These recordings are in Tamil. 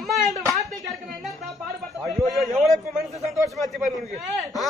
அம்மா என்று வார்த்தை கேட்கணும் என்ன பாடுபட்ட ஐயோ ஐயோ எவ்வளவு இப்ப மனசு சந்தோஷமாச்சு பாரு உனக்கு? ஆ?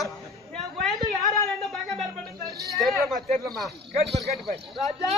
என் குழந்தை யாரால என்ன பக்கம் ஏற்பட்டு தெரியலம்மா தெரியலம்மா. கேட்டு பாரு கேட்டு பாரு. ராஜா?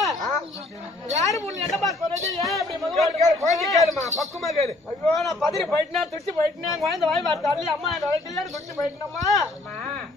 யாரு பொண்ணு என்னப்பா சொன்னது? ஏன் அப்படி கேளு, மகன் கேளு, குழந்தை கேளுமா பக்குமா கேளு. ஐயோ நான் பதறி போயிட்டேன் துடிச்சு போயிட்டேன் குழந்தை வாய் வார்த்தை அம்மா என்ன கல்யாணம் துடிச்சு போயிட்டேனம்மா?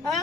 ஆ?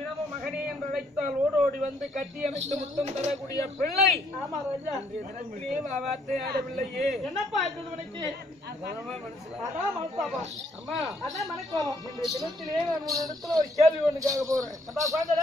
தினமும் மகனே என்று அழைத்தால் ஓடோடி வந்து கட்டி அமைத்து முத்தம் தரக்கூடிய பிள்ளை. ஆமா ராஜா. இன்றைய தினத்திலே வார்த்தை ஆடவில்லையே. என்னப்பா அம்மா. அதான் மனக்கோபம். இன்றைய தினத்திலே நான் ஒரு இடத்துல ஒரு கேள்வி ஒண்ணு கேட்க போறேன் அப்பா குழந்தை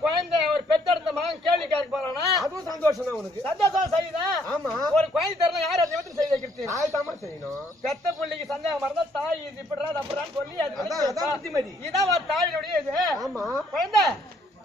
குழந்தை ஒரு பெத்தெடுத்த மகன் கேள்வி கேட்க போறானா? அதுவும் சந்தோஷம் தான் உனக்கு. சந்தோஷம் செய்யுதா? ஆமா. ஒரு குழந்தை தரணும் யார் அதை நிமித்தம் செய்ய வைக்கிறது? தாய் தாமா செய்யணும். பெத்த பிள்ளைக்கு சந்தேகம் மறந்தா தாய் இது இப்படிடா தப்புறான்னு சொல்லி அது அதான் புத்திமதி. இதான் ஒரு தாயினுடைய இது. ஆமா. குழந்தை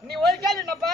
நீ ஒரு கேள்வி என்னப்பா?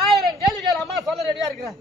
ஆயிரம் கேள்வி கேள்வி அம்மா சொல்ல ரெடியா இருக்கிறேன்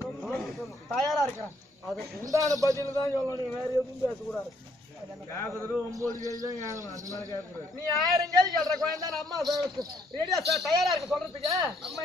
தயாரா இருக்கிறேன் அது உண்டான பதில் தான் சொல்லணும் நீ வேற எதுவும் பேசக்கூடாது. கேட்கறது ஒன்பது கேள்வி தான் கேட்கணும் அது மேல கேட்கக்கூடாது நீ ஆயிரம் கேள்வி கேள்ற குழந்தை நான் அம்மா ரெடியா சார் தயாரா இருக்கு சொல்றதுக்கு? அம்மா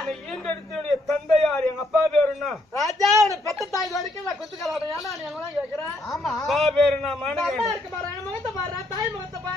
என்னை ஈண்டெடுத்தவனுடைய தந்தையார் எங்க அப்பா பேரு என்ன? ராஜா உன பெத்த தாய் வரைக்கும் நான் குத்துக்கலாட ஏன்னா நீ எவ்வளவு கேட்கிறேன் ஆமா. அப்பா பேரு மாணவன் அம்மா இருக்கு பாரு என் முகத்தை பாரு தாய் முகத்தை பாரு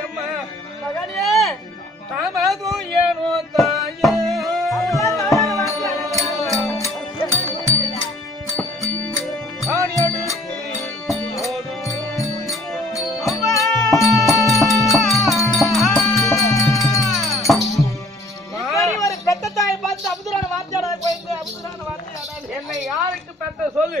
பெத்த சொல்லு.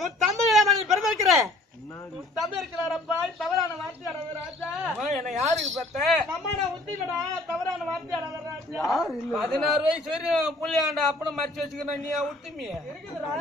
உன் பிறந்திருக்கிற இருக்கிறாரப்பா தவறான வார்த்தையாடா ராஜா. என்னை யாருக்கு பெத்த? நம்ம நான் உத்திக்கடா தவறான வார்த்தையாடா ராஜா. பதினாறு வயசு வரையும் புள்ளியாண்ட அப்பனும் மறைச்சு வச்சுக்கிறேன் நீ உத்துமிய? இருக்குதுடா.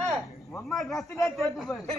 அம்மா பாரு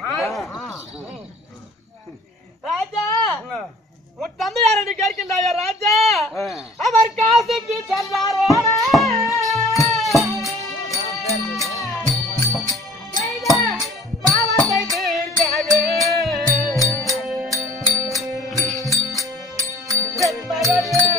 ராஜா உன் தந்தை யாரடி கேட்கின்றாயா ராஜா. அவர் காசிக்கு சென்றாரோட. Thank you.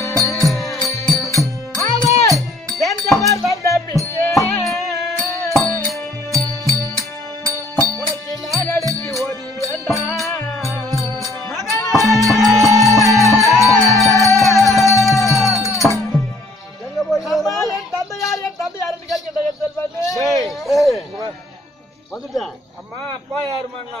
வந்துட்டேன். அம்மா அப்பா யாருமாண்ணா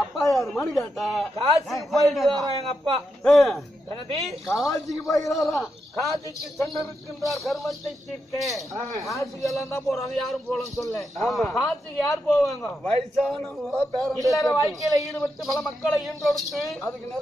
அப்பா யாருமான்னு கேட்டா காசு போயிட்டு வரேன் எங்க அப்பா. எனது காசிக்கு போகிறாராம் காசிக்கு சென்றிருக்கின்றார் கர்மத்தை தீர்க்க. காசிக்கு எல்லாம் தான் போறாங்க யாரும் போலன்னு சொல்ல. காசிக்கு யார் போவாங்க? வயசானவங்க இல்லற வாழ்க்கையில ஈடுபட்டு பல மக்களை ஈன்றெடுத்து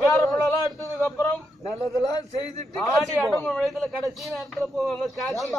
பேர நல்லது பிள்ளைலாம் எடுத்ததுக்கு அப்புறம் நல்லதெல்லாம் செய்துட்டு ஆடி. அடங்கும் விளையத்துல கடைசி நேரத்துல போவாங்க காசி.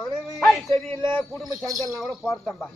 மனைவி சரியில்லை குடும்ப சஞ்சல்னா கூட போறதம்பா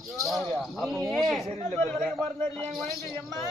சரியில்லை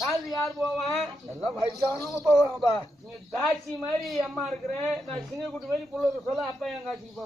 காசி யார் போவான் எல்லாம் வயசானவங்க போவாங்கப்பா. நீ காசி மாதிரி அம்மா இருக்கிற நான் சிங்கக்குட்டி மாதிரி புள்ள சொல்ல அப்பா என் காசிக்கு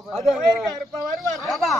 ஏப்பா,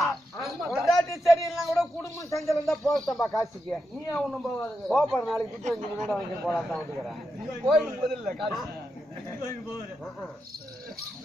பொண்டாட்டி சரியில்லைனா கூட குடும்பம் சஞ்சலம் தான் போறதம்பா காசிக்கு. நீ ஒண்ணும் போகாது போப்பாரு நாளைக்கு குட்டி வண்டி முன்னாடி வாங்கி போலாம் தான் வந்துக்கிறேன் கோயிலுக்கு பதில்ல காசு.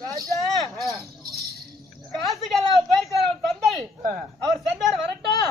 ராஜா தந்தை. அவர் சென்றார் வரட்டும்.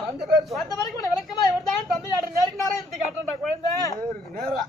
அந்த வரைக்கும் உன்னை விளக்கமா இவர்தான் தந்தை ஆடு நேருக்கு இருந்து காட்டுறா குழந்தை. நேரா.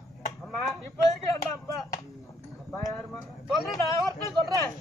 அம்மா இப்ப இருக்கு அண்ணா அப்பா. சொல்றேன் நான் அவர்கிட்ட சொல்றேன்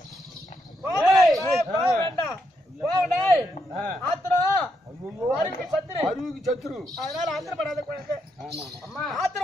வேண்டாம்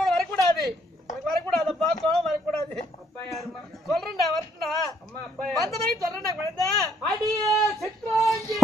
வரக்கூடாது உனக்கு வரக்கூடாது பாக்கம் வரக்கூடாது அப்பா யாருமா சொல்றேன்டா வரட்டும்டா அம்மா அப்பா? வந்த வரைக்கும் சொல்றேன்டா குழந்தை அடியே சித்ராங்கி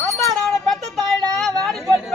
அம்மா நான் பெத்த தாயிடா வாடி போட்டு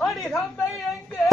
அடி சந்தை எங்கே?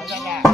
சரிடா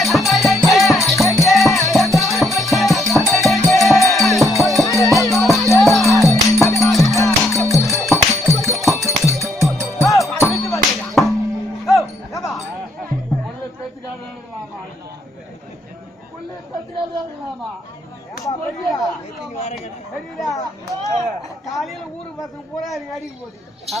காலையில ஊரு பசங்க பூரா எனக்கு அடிக்க போகுது ஆ,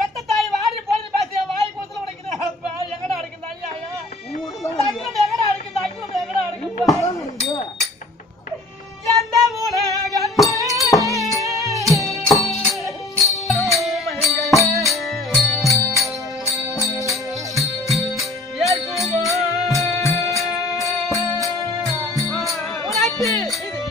பெத்த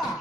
ஏம்பா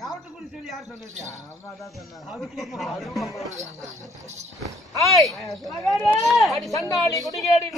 காவட்டு குடி சொல்லி யார் சொன்னது? அம்மா தான் சொன்னாங்க ஹாய். மகனே, அடி சண்டாளி குடிகேடி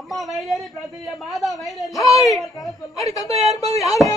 அம்மா வயலேறி பேசுறிய மாதா சொல்லு. அடி தந்தை என்பது? யாரு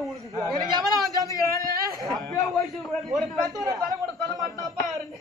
பார்த்து உனக்கு எனக்கு எவன அவன் சேர்ந்துக்கிறானே அப்பயே வயசு ஒரு பெத்து ஒரு தலை கூட சொல்ல மாட்டாப்பா நீ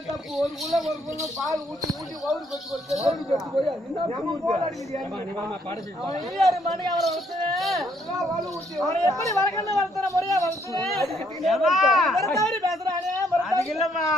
தப்பு. ஒரு புள்ள ஒரு புள்ள பால் ஊட்டி ஊட்டி போய் போய் போல மணி அவனை ஊட்டி அவனை எப்படி வளர்க்கணும் வளர்த்துற முறையா மறுத்தவரி பேசுறானே அதுக்கு மறுத்தவரி இல்லம்மா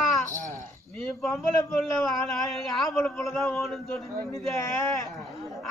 நீ பொம்பளை புள்ள வானா எனக்கு ஆம்பளை புள்ள தான் வேணும்னு சொல்லி நின்னுதே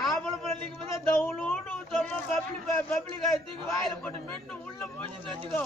ஆம்பளை புள்ள நிற்கும் போது தவுளூடு சும்மா பப்ளி பப்ளி காய் தூக்கி வாயில போட்டு மென்னு உள்ள போச்சு வச்சுக்கோ.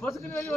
பொசுக்குன்னு வெளியே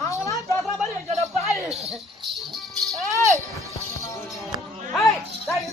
அவங்களாம் பேசுற மாதிரி வைக்கட பாய். ஏய். ஏய் சரி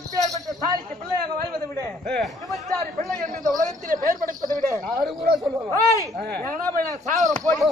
இப்பேற்பட்ட தாய்க்கு பிள்ளையாக வாழ்வதை விட விபச்சாரி பிள்ளை என்று இந்த உலகத்திலே பெயர் படைப்பதை விட யாரு கூட சொல்லுவாங்க சாவரம் போய்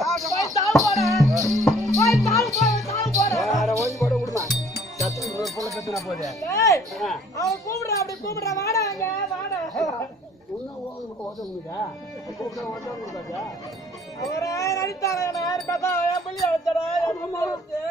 பார்த்தா என் பிள்ளை அழுத்தடா என் பிள்ளை அழுத்து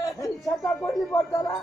சட்டா கொடி போட்டாரா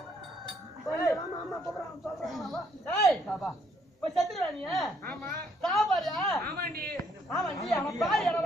ஏய். போய் செத்துருவா நீ? ஆமா. சாவு பாரியா ஆமாண்டி. ஆமாண்டி அவன் பாரு என்ன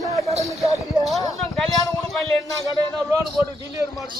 வாயில கடந்து காட்டுறியா இன்னும் கல்யாணம் கூட பண்ணல என்ன கடை என்ன லோன் போட்டு டெலிவரி மாட்டு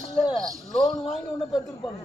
இல்ல. லோன் வாங்கி உன்னை பெற்றிருப்பாங்க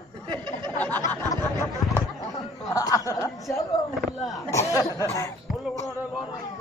உள்ள கூட லோன் வாங்கி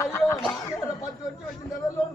ஐயோ பத்து வருஷம் வச்சிருந்தாவே லோன்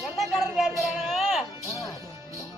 என்ன கடன் கேட்கிறானே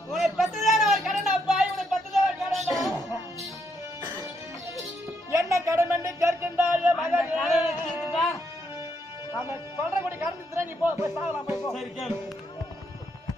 உன்னை பத்துதான ஒரு கடன் அப்பாய் உன்னை பத்துதான் ஒரு கடன் என்ன கடன் என்று கேட்கின்றாய மகன்? அந்த சொல்ற கூடி கடன் நீ போ போய் சாகலாம் போய் போ. சரி கேளு.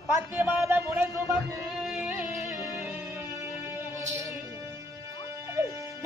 பத்து மாத முனை சுமந்து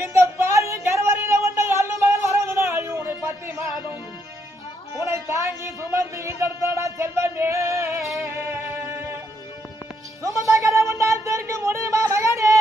இந்த பாவி கருவறையில உன்னை அள்ளுமேல் வரவதனாய் உன்னை பத்தி மாதம் உன்னை தாங்கி சுமந்து ஈட்டெடுத்தோட செல்வமே. சுமந்த கரை உன்னால் தெற்கு முடியுமா மகனே?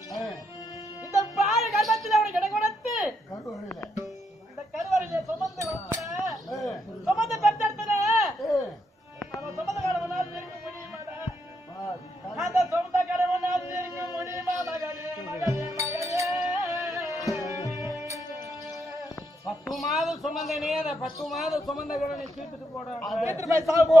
கடனை தீர்த்துட்டு போட பத்து ரூபாய் சாவு போ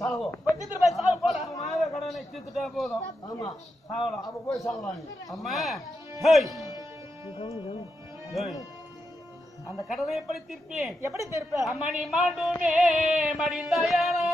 சாவோ. பத்து ரூபாய் சாவு போடா. பத்து மாத கடனை தீர்த்துட்டா போதும். ஆமா. சாவலாம் அப்ப போய் சாவலாம் அம்மா. ஹேய். ஹேய். அந்த கடனை எப்படி தீர்ப்பேன்? எப்படி திருப்ப? அம்மணி மாண்டுமே மடிந்தாயானா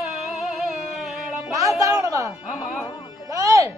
நான் சாவணுமா ஆமா. டேய்.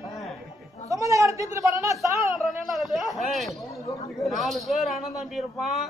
சுமந்த கடை தீர்த்துட்டு போனா சாவணும் என்ன ஆகுது நாலு பேர் அண்ணன் தம்பி இருப்பான்.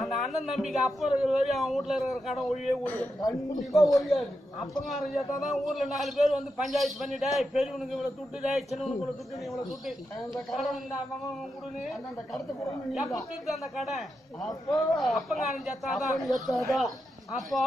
அந்த அண்ணன் தம்பிக்கு அப்பா இருக்கிற வரையும் அவன் வீட்டுல இருக்கிற கடன் ஒழியே ஒழியும் கண்டிப்பா ஒழியாது. அப்பங்காரன் சேர்த்தா தான் ஊர்ல நாலு பேர் வந்து பஞ்சாயத்து பண்ணிட்டே பெரியவனுக்கு இவ்வளவு துட்டு டேய் சின்னவனுக்கு இவ்வளவு துட்டு இவ்வளவு துட்டு. அந்த கடன் இந்த அவன் கொடுன்னு. அந்த கடத்தை கூட தீர்த்து அந்த கடன் அப்போ அப்பங்காரன் எத்தாதான் அப்போ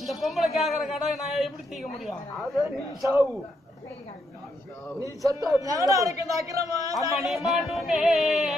இந்த பொம்பளை கேக்குற கடன் நான் எப்படி தீர்க்க முடியும்? அத நீ சாவு. நீ செத்தா நீ எங்கடா இருக்கு இந்த அக்கிரமா அம்மணி மாண்டுமே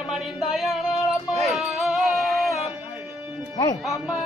மணிந்தாயானால் அம்மா அம்மா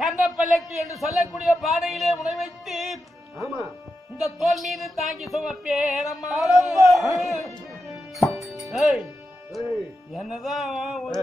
கந்தப்பல்லக்கு என்று சொல்லக்கூடிய பாடையிலே உணை வைத்து ஆமா இந்த தோல் மீது தாங்கி ஏய் என்னதான் ஒரு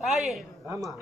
தாயே ஆமா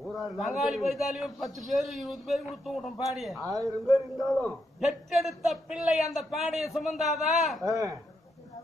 பங்காளி பைத்தாலியும் பத்து பேர் இருபது பேர் கூட தூங்கட்டும் பாடி ஆயிரம் பேர் இருந்தாலும். பெற்றெடுத்த பிள்ளை அந்த பாடியை சுமந்தாதான் ஆ,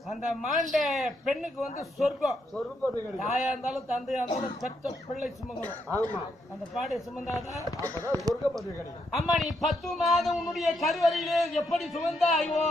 அந்த மாண்ட பெண்ணுக்கு வந்து சொர்க்கம். சொருப்பது கிடைக்கும். தாயா இருந்தாலும் தந்தையா இருந்தாலும் பெற்ற பிள்ளை சுமங்கணும் ஆமா. அந்த பாடியை சுமந்தாதான் அப்பதான் சொர்க்க பதவி கிடைக்கும். அம்மா நீ பத்து மாதம் உன்னுடைய கருவறையிலே எப்படி சுமந்தாயோ?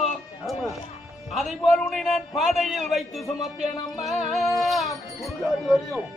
அதை போல் உன்னை நான் பாடையில் வைத்து சுமப்பேன் அம்மா. வரையும்.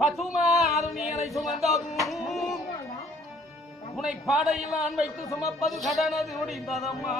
பத்து மாதம் நீ என்னை சுமந்ததும் உன்னை பாடையில் நான் வைத்து சுமப்பது கடனது முடிந்ததம்மா.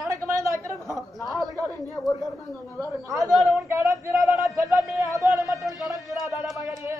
நடக்குமா இந்த அக்கிரமம். நாலு கடை நீ ஒரு கடை தான் சொன்ன வேற என்ன? அதோட உன் கடன் தீராதாடா செல்லமே அதோட மட்டும் கடன் தீராதாடா மகனே.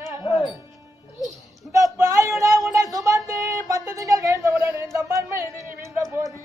இந்த பாயுட உன்னை சுமந்து பத்து திங்கள் கழிந்தவுடன் இந்த மண்மை நீ வீழ்ந்த போது.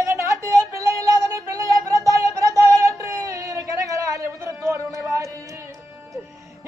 எங்க நாட்டிலே பிள்ளை இல்லாதனை பிள்ளையை பிறந்தாய பிறந்தாய என்று கரகராலே உதிரத்தோடு உன்னை வாரி.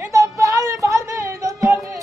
இந்த பாய் பார்வை இந்த தோல்வி.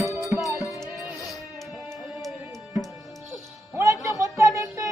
உனக்கு முத்தமிட்டு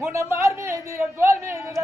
உன்னை மார்பு எதிர தோல்வி எதிர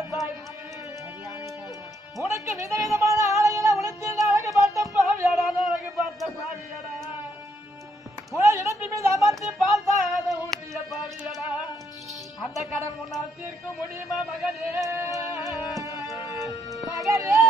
உனக்கு விதவிதமான ஆலையில உழைத்து அழகு பார்த்த பாவியடா அழகு பார்த்த பாவியடா. உன இடுப்பு மீது அமர்த்தி பார்த்தா அதை ஊட்டிய பாவியடா. அந்த கடன் உன்னால் தீர்க்க முடியுமா மகனே? மகனே!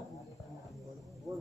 தீர்த்துட்டு போ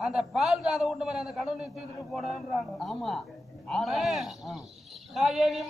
அந்த பால் சாதம் ஊட்ட மாதிரி அந்த கடனை தீர்த்துட்டு போடான்றாங்க. ஆமா. ஆ. தாயே நீ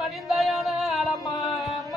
மடிந்தாயான அலம்மா என்ன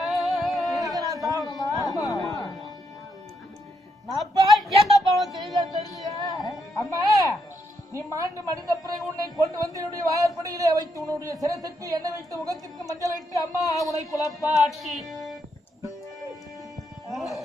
நீ மாண்டு மடிந்த பிறகு உன்னை கொண்டு வந்து என்னுடைய வாயற்படியிலே வைத்து உன்னுடைய சிரசுக்கு எண்ணெய் வைத்து முகத்திற்கு மஞ்சள் வைத்து அம்மா உன்னை குழப்பாட்டி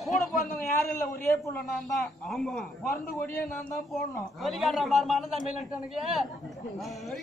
கூட பிறந்தவங்க யாரும் இல்ல. ஒரே புள்ள நான் தான். ஆமா. பிறந்து கொடியே நான் தான் போடணும். தொலிகாடுற மாதிரி மன தம்பி எனக்கு.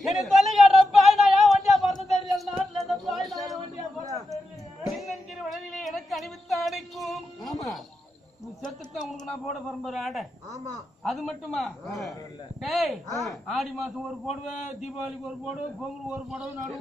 எனக்கு தொலிகாடுற பாய் நான் ஏன் வண்டியா பிறந்து தெரியும்? நாட்டுல இந்த பாய் நான் ஏன் வண்டியா பிறந்து வளரிலே எனக்கு அணிவித்து அடைக்கும். ஆமா. நீ செத்துட்டா உனக்கு நான் போட ஒரு ஆடை. ஆமா. அது மட்டுமா? டேய் ஆடி மாசம் ஒரு போடுவேன் தீபாவளிக்கு ஒரு போடுவேன் பொங்கல் ஒரு போடுவேன். நடுவு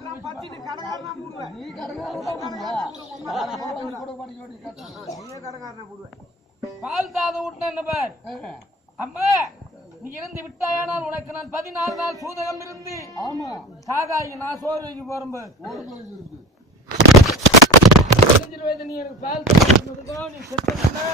நீ கடனை கூட வேண்டிய பால் சாதம் விட்டேன் என்ன பார்? அம்மா நீ இருந்து விட்டாயானால் உனக்கு நான் பதினாறு நாள் சூதகம் இருந்து ஆமா. காகாய் நான் சோறு வைக்க போறேன் பார். பதினஞ்சு வயது நீ எனக்கு பால் நீ செத்துனா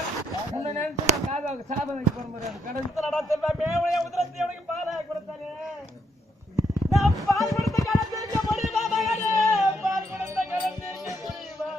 உன்னை நினைச்சு நான் காகாவுக்கு சாதம் வைக்க போறேன் பாரு. அது கடன் உத்தரடா செல்வமே உடைய உதிரத்தை உனக்கு பாலை கொடுத்தானே. நான் பால் கொடுத்த தீர்க்க முடியுமா மகனே? பால் கொடுத்த முடியுமா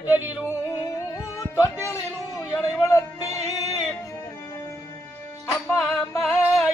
கட்டலிலும் தொட்டிலும் எடை வளர்த்தி அம்மா அம்மா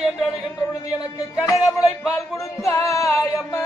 என்று அழுகின்ற பொழுது எனக்கு கனகமுளை பால் கொடுத்தாய் அம்மா.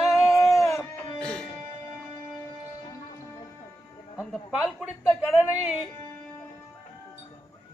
அந்த பால் குடித்த கடனை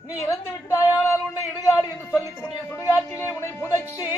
நீ இறந்து விட்டாயானால் உன்னை இடுகாடு என்று சொல்லக்கூடிய சுடுகாட்டிலே உன்னை புதைத்து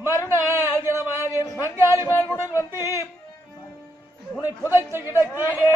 மறுநாள் தினமாக என் பங்காளி மகனுடன் வந்து உன்னை புதைத்த கிடக்கிலே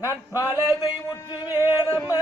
நான் பலதை முற்றுவேனம்மா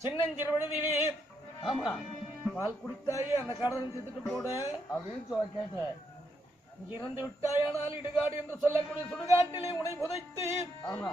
சின்னஞ்சிறு விடுதியிலே ஆமா. பால் குடித்தாயே அந்த கடனை செத்துட்டு போட. அப்படின்னு சொல்ல கேட்டேன். இறந்து விட்டாயானால் இடுகாடு என்று சொல்லக்கூடிய சுடுகாட்டிலே உன்னை புதைத்து. ஆமா.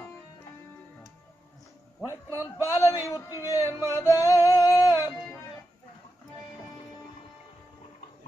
உனக்கு நான் பாலனை ஊற்றுவேன் மாதா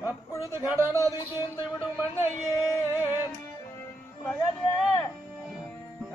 அப்பொழுது கடனாதி தீர்ந்து விடும் மண்ணையே மகனே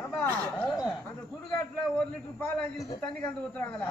ஏம்பா, அந்த சுடுகாட்டுல ஒரு லிட்டர் பால் அஞ்சு லிட்டர் தண்ணி கலந்து ஊத்துறாங்களா.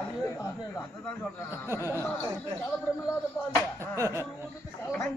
அதுதான் சொல்றேன். கலப்படமில்லாத பால்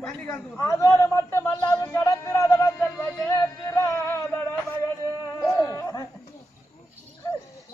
தண்ணி கலந்து ஊத்து அதோடு மட்டுமல்லாது கடத்திராதடா செல்வமே திராதடா மகனே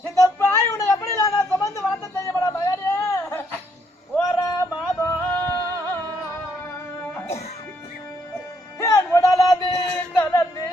இந்த பாய் உன்னை எப்படி நான் சுமந்து வார்த்தை செய்யப்பட மகனே ஒரு மாதம் என் உடலது கலந்து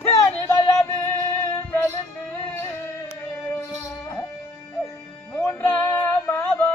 ஏனிடையது மெலிந்து மூன்றாம் மாதம்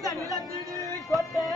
இந்த நிலத்தில் கொட்டே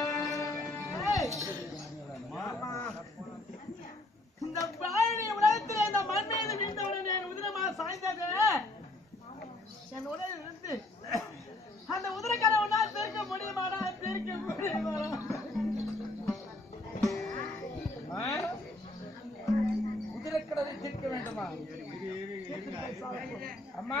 அம்மா.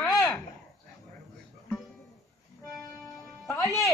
தாயே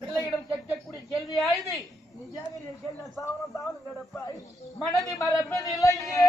பிள்ளையிடம் கேட்கக்கூடிய கேள்வி ஆயுது மனதி மறப்பதில்லையே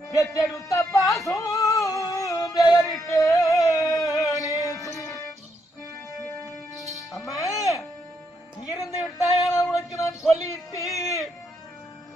பெற்றெடுத்த பாசம் பெயரிட்டு அம்மா இருந்து விட்டாயான உனக்கு நான் சொல்லிட்டு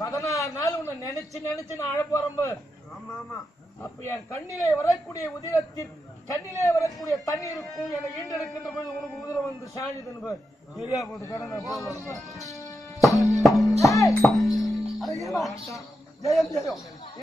பதினாறு நாள் உன்னை நினைச்சு நினைச்சு நான் அழ போறேன் பாரு. ஆமா ஆமா அப்ப என் கண்ணிலே வரக்கூடிய உதிரத்தில் கண்ணிலே வரக்கூடிய தண்ணீருக்கும் என்னை ஈண்டெடுக்கின்ற பொழுது உனக்கு உதிரம் வந்து சாஞ்சுதுன்னு பாரு. சரியா போது இருமா ஜெயம் ஜெயம்